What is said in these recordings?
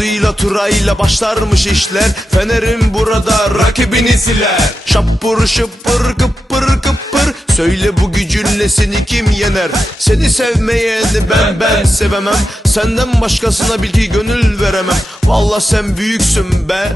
Yazıyla turayla başlarmış işler. Fenerim burada rakibini siler. Şapur şıpır kıpır kıpır. Söyle bu gücünle seni kim yener? Seni sevmeyeni ben ben sevemem. Senden başkasına bil ki gönül veremem. Valla sen büyüksün be.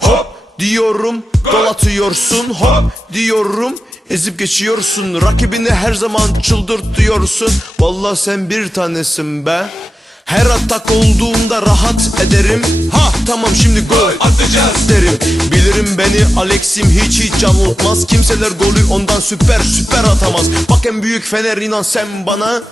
Hop diyorum dolatıyorsun Hop diyorum ezip geçiyorsun. Rakibini her zaman çıldırtıyorsun. Valla sen bir tanesin be her atak olduğunda rahat ederim. Ha tamam şimdi gol atacağız derim. Bilirim beni Alex'im hiç hiç yanıltmaz Kimseler golü ondan süper süper atamaz. Bak en büyük Fener inan sen bana.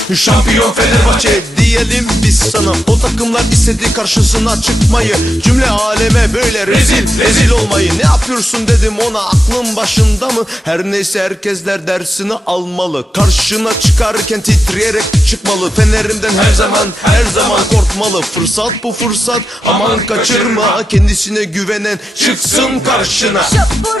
Şampiyon Fenerbahçe diyelim biz sana. O takımlar istedi karşısına çıkmayı. Cümle aleme böyle rezil rezil olmayı. Ne yapıyorsun dedim ona aklın başında mı? Her neyse herkesler dersini almalı. Karşına çıkarken titreyerek çıkmalı. Fenerimden her zaman her zaman korkmalı Fırsat bu fırsat. Aman kaçırma Kendisine güvenen çıksın karşına. Şapur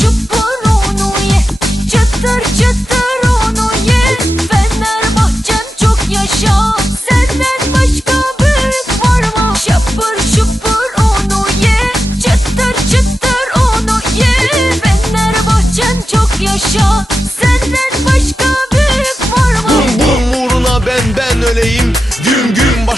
şupur onu ye Çıtır çıtır onu ye. Fenerbahçem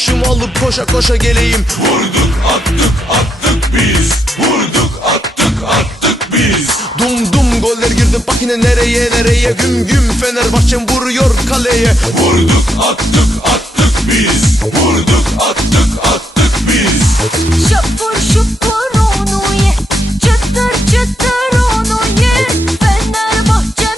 Başımı alıp koşa koşa geleyim. Vurduk attık attık biz. Vurduk attık attık biz. Dum dum goller girdi bak yine nereye nereye? Güm güm Fenerbahçem vuruyor kaleye. Vurduk attık attık biz. Vurduk attık attık biz. Şapur şupur onu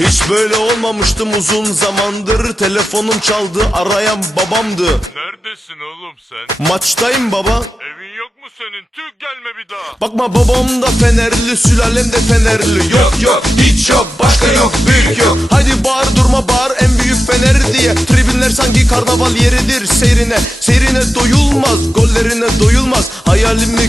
Hiç böyle olmamıştım uzun zamandır Telefonum çaldı arayan babamdı Neredesin oğlum sen? Maçtayım baba Evin yok mu senin? Tüh gelme bir daha. Bakma babam da Fenerli sülalem de Fenerli Yok yok hiç yok başka yok büyük yok Hadi bağır durma bağır en büyük Fener diye Tribünler sanki karnaval yeridir seyrine. Seyrine doyulmaz gollerine doyulmaz. Hayalim mi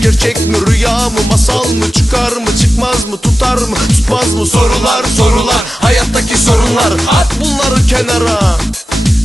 gerçek mi rüya mı masal mı Çıkar mı çıkmaz mı tutar mı tutmaz mı? Sorular sorular hayattaki sorunlar. At bunları kenara.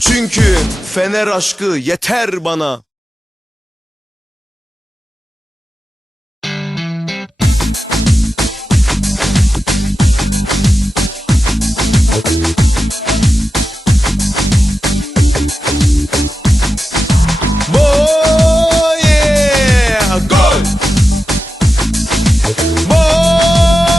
Çünkü Fener aşkı yeter bana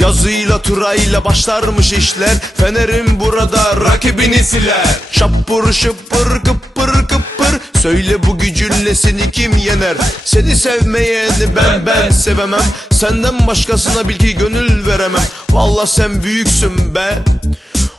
Yazıyla turayla başlarmış işler. Fenerim burada rakibini siler. Şapur şıpır kıpır kıpır. Söyle bu gücünle seni kim yener? Seni sevmeyeni ben ben sevemem. Senden başkasına bil ki gönül veremem. Valla sen büyüksün be.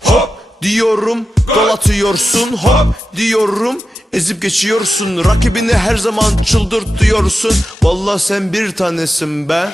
Hop diyorum dolatıyorsun Hop diyorum ezip geçiyorsun. Rakibini her zaman çıldırtıyorsun. Valla sen bir tanesin be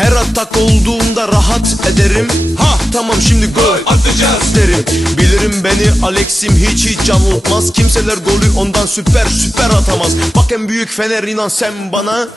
her atak olduğunda rahat ederim. Ha tamam şimdi gol atacağız derim. Bilirim beni Alex'im hiç hiç yanıltmaz Kimseler golü ondan süper süper atamaz. Bak en büyük Fener inan sen bana.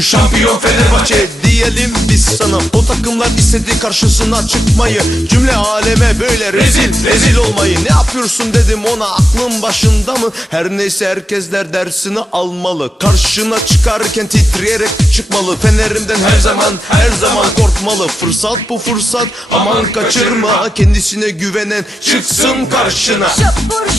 Şampiyon Fenerbahçe diyelim biz sana. O takımlar istedi karşısına çıkmayı Cümle aleme böyle rezil rezil olmayı. Ne yapıyorsun dedim ona aklın başında mı? Her neyse herkesler dersini almalı. Karşına çıkarken titreyerek çıkmalı. Fenerimden her zaman her zaman korkmalı Fırsat bu fırsat. Aman kaçırma Kendisine güvenen çıksın karşına. Şapur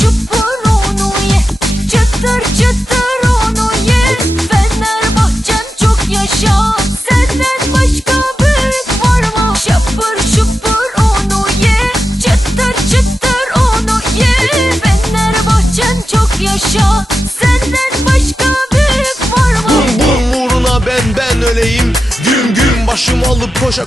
şupur onu ye Çıtır çıtır onu ye. Fenerbahçem çok yaşa Senden başka büyük var mı? Şapur şupur onu ye Çıtır çıtır onu ye. Fenerbahçem çok yaşa Senden başka büyük var mı? Bum bum uğruna ben ben öleyim. Güm başımı alıp koşa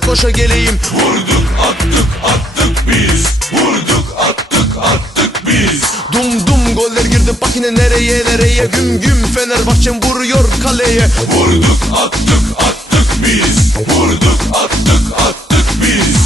koşa geleyim. Vurduk attık attık biz. Vurduk attık attık biz. Dum dum goller girdi bak yine nereye nereye? Güm güm Fenerbahçe'm vuruyor kaleye. Vurduk attık attık biz. Vurduk attık attık biz.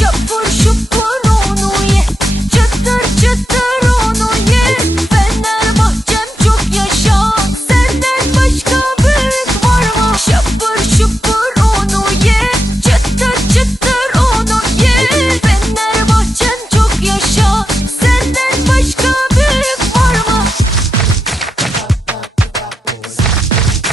Şapur şupur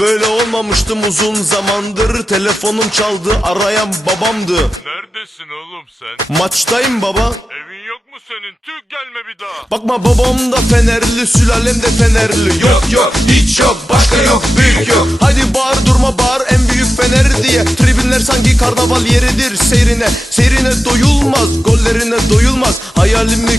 böyle olmamıştım uzun zamandır Telefonum çaldı arayan babamdı Neredesin oğlum sen? Maçtayım baba Evin yok mu senin? Tüh gelme bir daha. Bakma babam da Fenerli sülalem de Fenerli Yok yok hiç yok başka yok büyük yok Hadi bağır durma bağır en büyük Fener diye Tribünler sanki karnaval yeridir seyrine Seyrine doyulmaz gollerine doyulmaz. Hayalim mi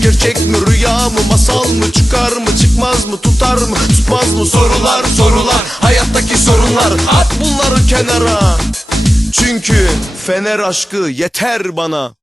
gerçek mi rüya mı masal mı Çıkar mı çıkmaz mı tutar mı tutmaz mı? Sorular sorular hayattaki sorunlar. At bunları kenara. Çünkü Fener aşkı yeter bana